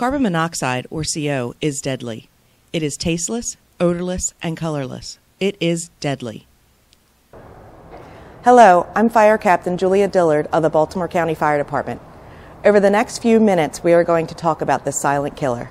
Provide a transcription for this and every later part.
Carbon monoxide, or CO, is deadly. It is tasteless, odorless, and colorless. It is deadly. Hello, I'm Fire Captain Julia Dillard of the Baltimore County Fire Department. Over the next few minutes, we are going to talk about this silent killer.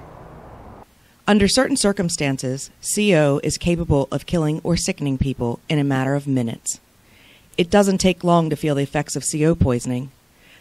Under certain circumstances, CO is capable of killing or sickening people in a matter of minutes. It doesn't take long to feel the effects of CO poisoning.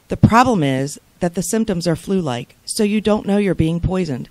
The problem is that the symptoms are flu like, so you don't know you're being poisoned.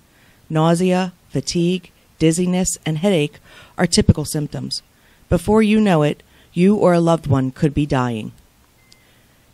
Nausea, fatigue, dizziness, and headache are typical symptoms. Before you know it, you or a loved one could be dying.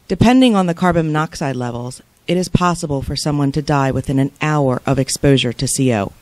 Depending on the carbon monoxide levels, it is possible for someone to die within an hour of exposure to CO.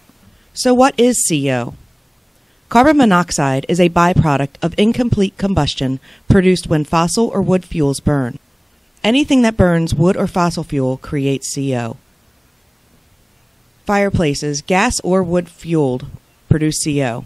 So, what is CO? Carbon monoxide is a byproduct of incomplete combustion produced when fossil or wood fuels burn. Anything that burns wood or fossil fuel creates CO. Fireplaces, gas or wood fueled, produce CO.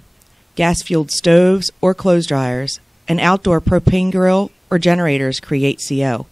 Gas fueled stoves or clothes dryers, an outdoor propane grill or generators create CO.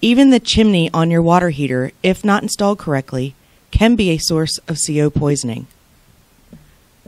Even the chimney on your water heater, if not installed correctly, can be a source of CO poisoning.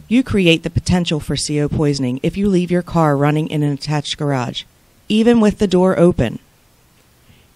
You create the potential for CO poisoning if you leave your car running in an attached garage, even with the door open.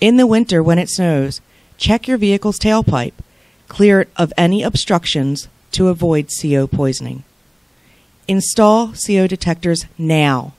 In the winter, when it snows, check your vehicle's tailpipe. Clear it of any obstructions to avoid CO poisoning. Install CO detectors now.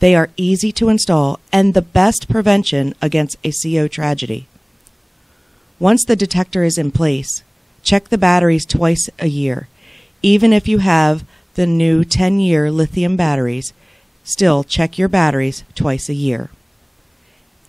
They are easy to install and the best prevention against a CO tragedy. Once the detector is in place, check the batteries twice a year. Even if you have the new 10 year lithium batteries, still check your batteries twice a year.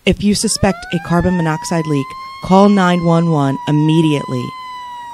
If you suspect a carbon monoxide leak, call 911 immediately.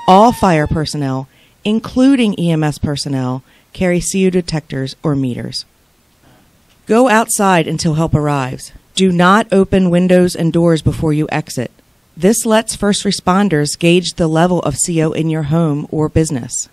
All fire personnel, including EMS personnel, carry CO detectors or meters. Go outside until help arrives. Do not open windows and doors before you exit. This lets first responders gauge the level of CO in your home or business.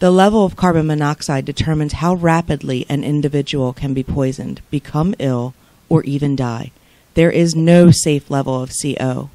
The level of carbon monoxide determines how rapidly an individual can be poisoned, become ill, or even die. There is no safe level of CO.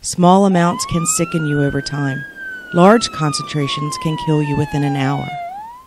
Small amounts can sicken you over time. Large concentrations can kill you within an hour.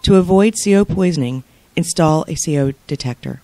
To avoid CO poisoning, install a CO detector.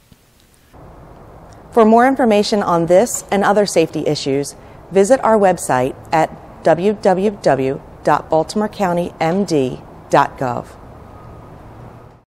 For more information on this and other safety issues, visit our website at www.baltimorecountymd.gov.